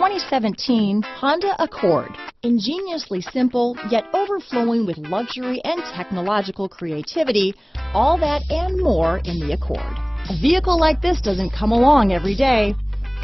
2017 Honda Accord. Ingeniously simple, yet overflowing with luxury and technological creativity, all that and more in the Accord. A vehicle like this doesn't come along every day.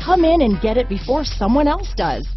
Come in and get it before someone else does.